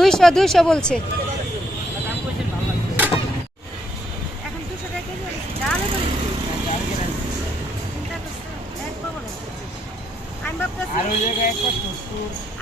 দুইশো দুইশো বলছে।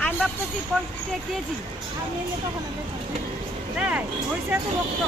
আমি ভাবতেছি পঞ্চাশ টাকা কেজি। আমি এলে তখন হয়েছে এত ভক্ত।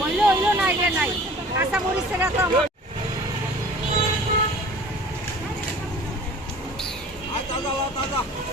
হইল হইল নাই রে নাই। কাঁচা মরিচ টাকা তো আমার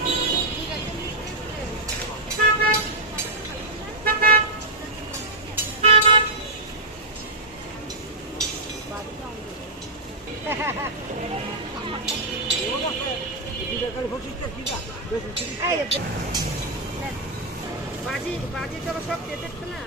এই যে, নেন। বাজি বাজি তো সব না?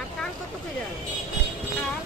আর কাল কত করে যাবে কাল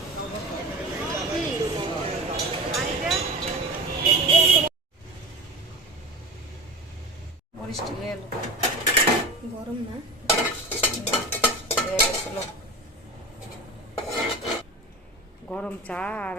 গরম না গরম চা আর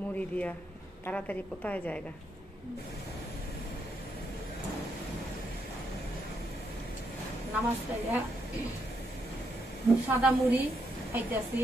মুড়ি দিয়া। তাড়াতাড়ি কোথায় জায়গা? সাদা মুড়ি খাইতেছি।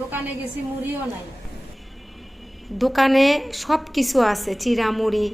দোকানে গেছি মুড়িও নাই। দোকানে সব কিছু আছে চিরা মুড়ি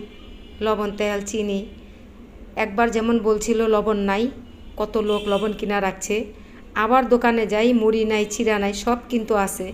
লবণ তেল চিনি। একবার যেমন বলছিল লবণ নাই কত লোক লবণ কিনা রাখছে। আবার দোকানে যাই মুড়ি নাই চিরা নাই সব কিন্তু আছে।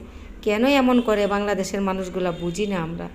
কেন এমন করে বাংলাদেশের মানুষগুলা বুঝি না আমরা?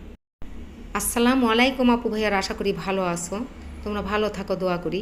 আসসালামু আলাইকুম আপু ভাইয়ার, আশা করি ভালো আছো। তোমরা ভালো থাকো, দোয়া করি।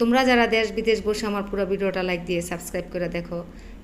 তোমরা যারা দেশ বিদেশ বসে আমার পুরো ভিডিওটা লাইক দিয়ে সাবস্ক্রাইব করে দেখো,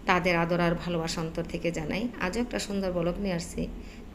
তাদের আদর আর ভালোবাসা অন্তর থেকে জানাই। আজও একটা সুন্দর বলক নিয়ে আসছি।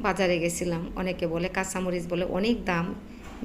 বাজারে গেছিলাম, অনেকে বলে কাঁচামরিচ বলে অনেক দাম।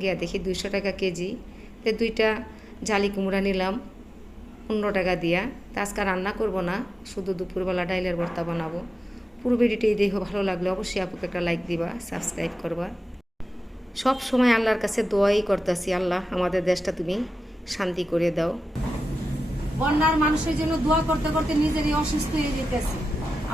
গিয়া দেখি দুইশো টাকা কেজি। তো দুইটা জালি কুমড়া নিলাম, পনেরো টাকা দিয়া। তা আজকে রান্না করব না, শুধু দুপুরবেলা ডাইলের ভর্তা বানাবো। পুরো ভিডিওটি দেখো ভালো লাগলে অবশ্যই আপুকে একটা লাইক দিবা সাবস্ক্রাইব করবা। সব সময় আল্লাহর কাছে দোয়াই করতেছি আল্লাহ আমাদের দেশটা তুমি শান্তি করে দাও। বন্যার মানুষের জন্য দোয়া করতে করতে নিজেরই অসুস্থ হয়ে যেতেছি।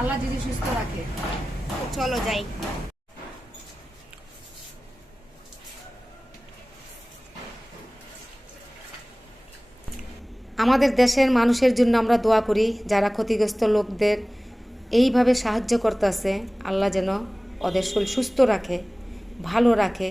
আল্লাহ যদি সুস্থ রাখে। চলো যাই। আমাদের দেশের মানুষের জন্য আমরা দোয়া করি যারা ক্ষতিগ্রস্ত লোকদের এইভাবে সাহায্য করতেছে, আল্লাহ যেন ওদের শরীর সুস্থ রাখে, ভালো রাখে,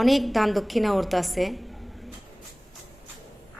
অনেক দান দক্ষিণা উঠতেছে।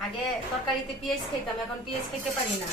আগে তরকারিতে পেঁয়াজ খেতাম, এখন পেঁয়াজ খেতে পারি না।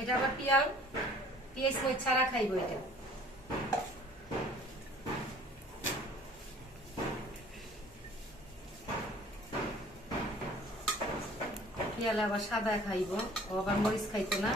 এটা আবার পিয়াল, পেঁয়াজ ছাড়া খাইব এটা। পিয়ালে আবার সাদা খাইব ও আবার মরিচ খাইতো না।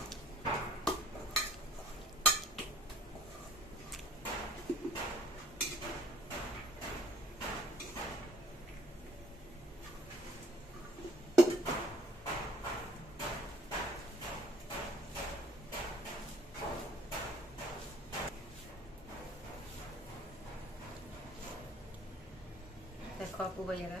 দেখো আপু ভাইয়েরা।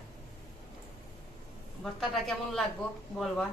ভর্তাটা কেমন লাগবো? বলবা